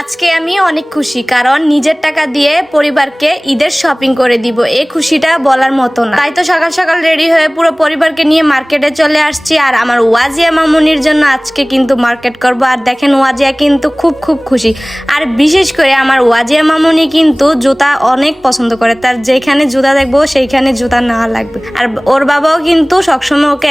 আজকে আমি অনেক খুশি, কারণ নিজের টাকা দিয়ে পরিবারকে ঈদের শপিং করে দিব। এই খুশিটা বলার মতো না। তাই তো সকাল সকাল রেডি হয়ে পুরো পরিবারকে নিয়ে মার্কেটে চলে আসছি, আর আমার ওয়াজিয়া মামুনির জন্য আজকে কিন্তু মার্কেট করব। আর দেখেন, ওয়াজিয়া কিন্তু খুব খুব খুশি। আর বিশেষ করে আমার ওয়াজিয়া মামুনি কিন্তু জুতা অনেক পছন্দ করে। তার যেখানে জুতা দেখব, সেইখানে জুতা না লাগবে। আর ওর বাবাও কিন্তু সবসময় ওকে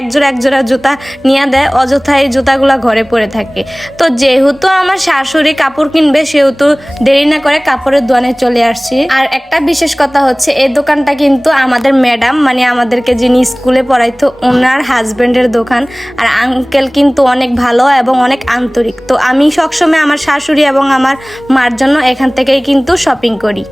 একজোড়া একজোড়া জুতা নিয়ে দেয়। অযথায় এই জুতাগুলা ঘরে পড়ে থাকে। তো যেহেতু আমার শাশুড়ি কাপড় কিনবে, সেহেতু দেরি না করে কাপড়ের দোকানে চলে আসছি। আর একটা বিশেষ কথা হচ্ছে, এই দোকানটা কিন্তু আমাদের ম্যাডাম মানে আমাদেরকে যিনি স্কুলে পড়াইতো, ওনার হাজবেন্ডের দোকান। আর আঙ্কেল কিন্তু অনেক ভালো এবং অনেক আন্তরিক। তো আমি সবসময় আমার শাশুড়ি এবং আমার মার জন্য এখান থেকেই কিন্তু শপিং করি।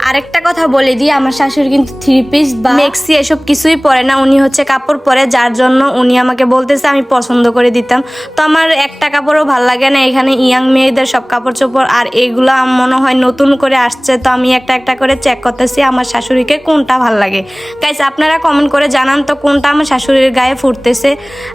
আরেকটা কথা বলে দিই, আমার শাশুড়ি কিন্তু থ্রি পিস বা মেক্সি এসব কিছুই পরে না। উনি হচ্ছে কাপড় পরে, যার জন্য উনি আমাকে বলতেছে, আমি পছন্দ করে দিতাম। তো আমার একটা কাপড়ও ভালো লাগে না, এখানে ইয়াং মেয়েদের সব কাপড় চোপড় আর এগুলো আমার মনে হয় নতুন করে আসছে, তো আমি একটা একটা করে চেক করতেছি আমার শাশুড়িকে কোনটা ভালো লাগে। গাইস আপনারা কমেন্ট করে জানান তো কোনটা আমার শাশুড়ির গায়ে ফুটতেছে।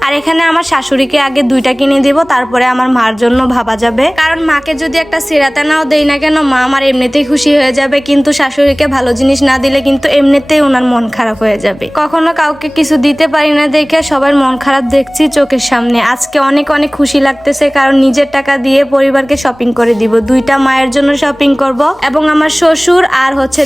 আর এখানে আমার শাশুড়িকে আগে দুইটা কিনে দিব, তারপরে আমার মার জন্য ভাবা যাবে। কারণ মাকে যদি একটা সিরাতে নাও দেই না কেন, মা আমার এমনিতেই খুশি হয়ে যাবে, কিন্তু শাশুড়িকে ভালো জিনিস না দিলে কিন্তু এমনিতেই ওনার মন খারাপ হয়ে যাবে। কখনো কাউকে কিছু দিতে পারি না দেখে সবার মন খারাপ দেখছি চোখের সামনে। আজকে অনেক অনেক খুশি লাগতেছে, কারণ নিজের টাকা দিয়ে পরিবারকে শপিং করে দিব। দুইটা মায়ের জন্য শপিং করব এবং আমার শ্বশুর আর হচ্ছে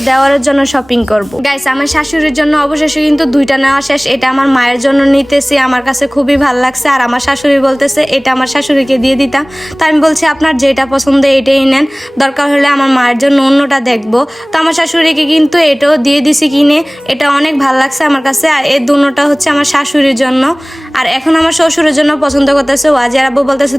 দেওয়ারের জন্য শপিং করব। গাইস আমার শাশুড়ির জন্য অবশেষে কিন্তু দুইটা নেওয়া শেষ। এটা আমার মায়ের জন্য নিতেছি। আমার কাছে খুবই ভালো লাগছে। আর আমার শাশুড়ি বলতেছে, এটা আমার শাশুড়িকে দিয়ে দিতাম। তো আমি বলছি, আপনার যেটা পছন্দ, এটাই নেন। দরকার হলে আমার মায়ের জন্য অন্যটা দেখব। তো আমার শাশুড়িকে কিন্তু এটাও দিয়ে দিছি কিনে। এটা অনেক ভালো লাগছে আমার কাছে। আর এই দুটোটা হচ্ছে আমার শাশুড়ির জন্য। আর এখন আমার শ্বশুরের জন্য পছন্দ করতেছে। ওয়াজিয়ার আব্বু বলতেছে,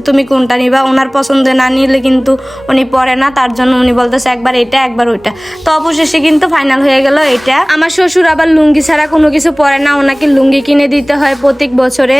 তুমি কোনটা নিবা? ওনার পছন্দ না নিলে কিন্তু উনি পরে না, তার জন্য উনি বলতেছে একবার এটা, একবার ওইটা। তো অবশেষে কিন্তু ফাইনাল হয়ে গেল এটা। আমার শ্বশুর আবার লুঙ্গি ছাড়া কোনো কিছু পরে না, ওনাকে লুঙ্গি কিনে দিতে হয় প্রত্যেক বছরে।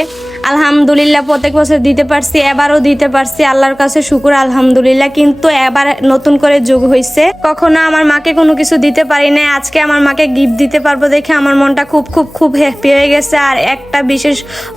আলহামদুলিল্লাহ, প্রত্যেক বছর দিতে পারছি, এবারও দিতে পারছি। আল্লাহর কাছে শুকুর, আলহামদুলিল্লাহ। কিন্তু এবার নতুন করে যোগ হয়েছে কখনো আমার মাকে কোনো কিছু দিতে পারি না আজকে আমার মাকে গিফট দিতে পারব দেখে আমার মনটা খুব খুব খুব হ্যাপি হয়ে গেছে। আর একটা বিশেষ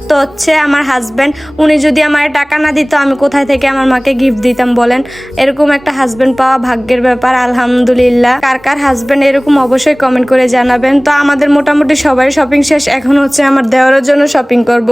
তো হচ্ছে আমার হাজব্যান্ড উনি যদি আমার টাকা না দিত, আমি কোথায় থেকে আমার মাকে গিফট দিতাম বলেন? এরকম একটা হাজব্যান্ড পাওয়া ভাগ্যের ব্যাপার, আলহামদুলিল্লাহ। কার কার হাজব্যান্ড এরকম অবশ্যই কমেন্ট করে জানাবেন। তো আমাদের মোটামুটি সবাই শপিং শেষ, এখন হচ্ছে আমার দেওয়ারের জন্য শপিং করব।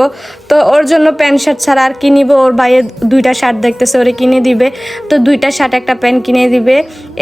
তো ওর জন্য প্যান্ট শার্ট ছাড়া আর কি নিব? ওর ভাইয়ের দুইটা শার্ট দেখতেছে, ওরে কিনে দিবে। তো দুইটা শার্ট, একটা প্যান্ট কিনে দিবে।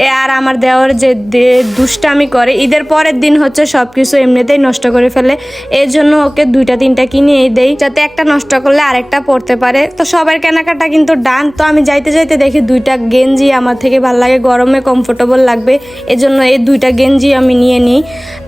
এ আর আমার দেওয়ার যে দুষ্টামি করে, ঈদের পরের দিন হচ্ছে সব কিছু এমনিতেই নষ্ট করে ফেলে। এর জন্য ওকে দুইটা, তিনটা কিনে দেই, যাতে একটা নষ্ট করলে আরেকটা পড়তে পারে। তো সবার কেনাকাটা কিন্তু ডান তো আমি যাইতে যাইতে দেখি দুইটা গেঞ্জি আমার থেকে ভালো লাগে, গরমে কমফোর্টেবল লাগবে, এজন্য এই দুইটা গেঞ্জি আমি নিয়ে নিই।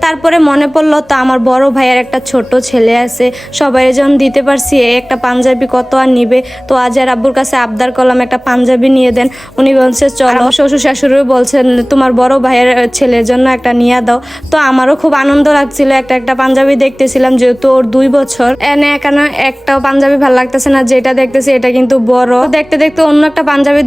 তারপরে মনে পড়ল তো আমার বড় ভাইয়ের একটা ছোট ছেলে আছে, সবাই যখন দিতে পারছি একটা পাঞ্জাবি কত আর নিবে? তো আজ আর আব্বুর কাছে আবদার করলাম, একটা পাঞ্জাবি নিয়ে দেন। উনি বলছে, চলো। আমার শ্বশুর শাশুড়িও বলছেন, তোমার বড় ভাইয়ের ছেলের জন্য একটা নিয়ে দাও। তো আমারও খুব আনন্দ লাগছিল, একটা একটা পাঞ্জাবি দেখতেছিলাম, যেহেতু ওর দুই বছর। এনে এখানে একটাও পাঞ্জাবি ভালো লাগতেছে না, যেটা দেখতেছি এটা কিন্তু বড়। দেখতে দেখতে অন্য একটা পাঞ্জাবির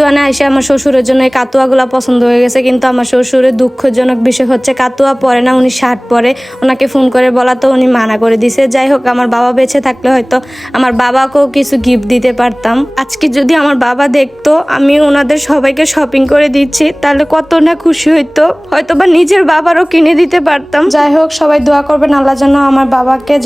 দোকানে এসে আমার শ্বশুরের জন্য এই কাতুয়াগুলা পছন্দ হয়ে গেছে, কিন্তু আমার শ্বশুরের দুঃখজনক বিষয় হচ্ছে কাতুয়া পরে না, উনি শার্ট পরে। ওনাকে ফোন করে বলা তো উনি মানা করে দিছে। যাই হোক, আমার বাবা বেঁচে থাকলে হয়তো আমার বাবাকেও কিছু গিফট দিতে পারতাম। আজকে যদি আমার বাবা দেখতো, আমি ওনাদের সবাইকে শপিং করে দিচ্ছি, তাহলে কত না খুশি হইতো। হয়তো বা নিজের বাবারও কিনে দিতে পারতাম। যাই হোক, সবাই দোয়া করবেন আল্লাহ যেন আমার বাবাকে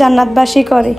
জান্নাতবাসী করে।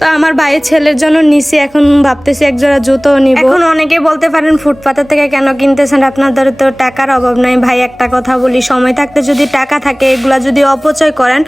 তো আমার ভাইয়ের ছেলের জন্য নিছি এখন ভাবতেছি এক জোড়া জুতো নিব। এখন অনেকে বলতে পারেন ফুটপাতের থেকে কেন কিনতেছেন? আপনাদের তো টাকার অভাব নাই। ভাই একটা কথা বলি সময় থাকতে যদি টাকা থাকে এগুলা যদি অপচয় করেন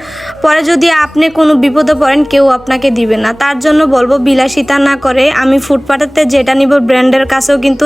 পরে যদি আপনি কোনো বিপদে পড়েন কেউ আপনাকে দিবে না। তার জন্য বলব বিলাসিতা না করে আমি ফুটপাতেতে যেটা নিব ব্র্যান্ডের কাছেও কিন্তু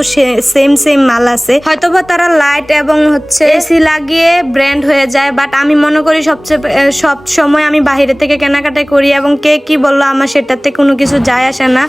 সেম সেম মাল আছে। হয়তোবা তারা লাইট এবং হচ্ছে এসি লাগিয়ে ব্র্যান্ড হয়ে যায় বাট আমি মনে করি সবচেয়ে সব সময় আমি বাইরে থেকে কেনাকাটা করি এবং কে কি বলল আমার সেটাতে কোনো কিছু যায় আসে না।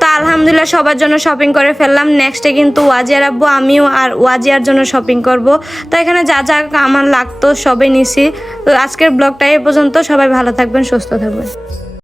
তো আলহামদুলিল্লাহ সবার জন্য শপিং করে ফেললাম। নেক্সটে কিন্তু ওয়াজিয়ার আব্বু, আমিও আর ওয়াজিয়ার জন্য শপিং করব। তো এখানে যা যা আমার লাগতো সবে নিছি। তো আজকের ব্লগটা এই পর্যন্ত। সবাই ভালো থাকবেন, সুস্থ থাকবেন।